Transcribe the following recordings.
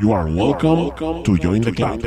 You are welcome to join the club.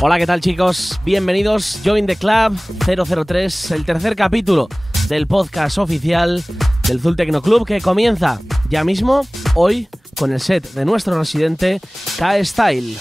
Hola, ¿qué tal chicos? Bienvenidos, Join the Club 003, el tercer capítulo del podcast oficial del Zul Tecno Club que comienza ya mismo, hoy, con el set de nuestro residente K-Style.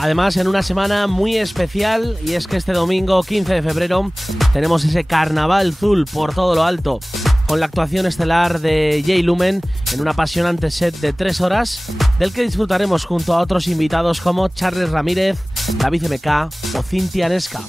Además, en una semana muy especial, y es que este domingo 15 de febrero tenemos ese carnaval Zul por todo lo alto, con la actuación estelar de Jay Lumen en un apasionante set de tres horas, del que disfrutaremos junto a otros invitados como Charles Ramírez, David MK o Cintia Nesca.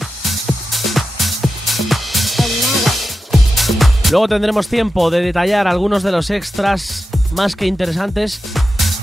Luego tendremos tiempo de detallar algunos de los extras más que interesantes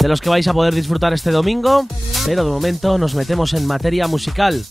de los que vais a poder disfrutar este domingo, pero de momento nos metemos en materia musical.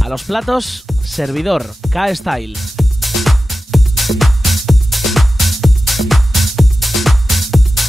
A los platos, servidor K-Style.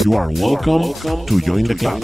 You are welcome to join the club.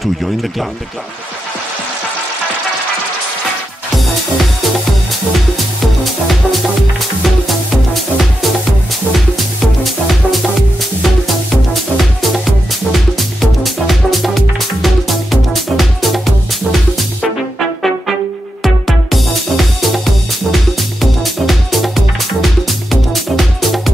To join the club.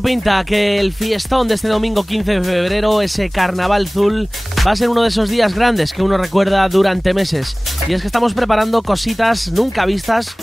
Pinta que el fiestón de este domingo 15 de febrero, ese carnaval azul, va a ser uno de esos días grandes que uno recuerda durante meses. Y es que estamos preparando cositas nunca vistas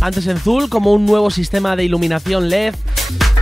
antes en Zul, como un nuevo sistema de iluminación LED,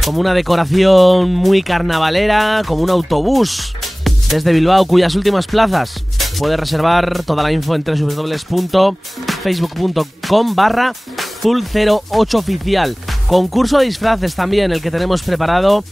como una decoración muy carnavalera, como un autobús desde Bilbao cuyas últimas plazas puedes reservar toda la info en www.facebook.com barra Zul08 oficial. Concurso de disfraces también el que tenemos preparado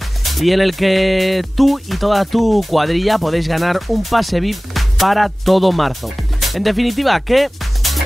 y en el que tú y toda tu cuadrilla podéis ganar un pase VIP para todo marzo. En definitiva, que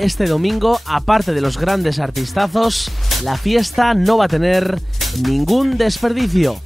este domingo, aparte de los grandes artistazos, la fiesta no va a tener ningún desperdicio.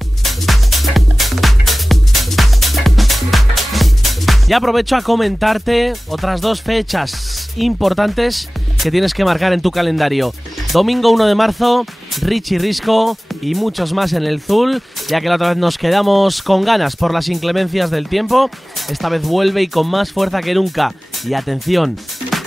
Y aprovecho a comentarte otras dos fechas importantes que tienes que marcar en tu calendario. Domingo 1 de marzo, Richie Risco y muchos más en el Zul, ya que la otra vez nos quedamos con ganas por las inclemencias del tiempo. Esta vez vuelve y con más fuerza que nunca. Y atención,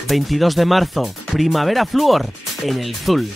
22 de marzo, Primavera Fluor en el Zul.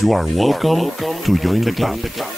You are welcome to join the club.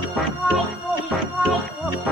Oh,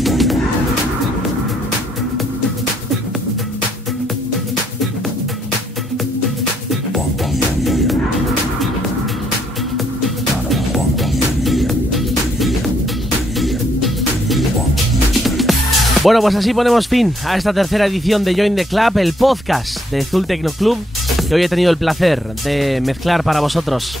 Bueno, pues así ponemos fin a esta tercera edición de Join the Club, el podcast de Zul Techno Club, que hoy he tenido el placer de mezclar para vosotros.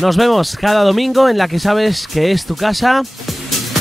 Nos vemos cada domingo en la que sabes que es tu casa.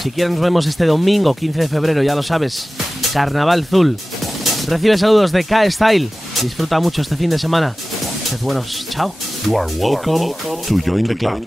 Si quieres nos vemos este domingo 15 de febrero, ya lo sabes. Carnaval Zul. Recibe saludos de K-Style. Disfruta mucho este fin de semana. Sed buenos. Chao. You are welcome to join the club.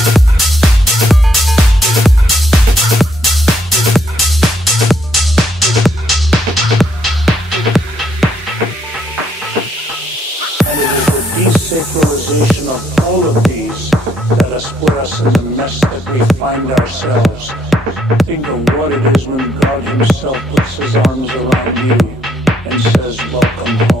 Welcome home.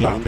You are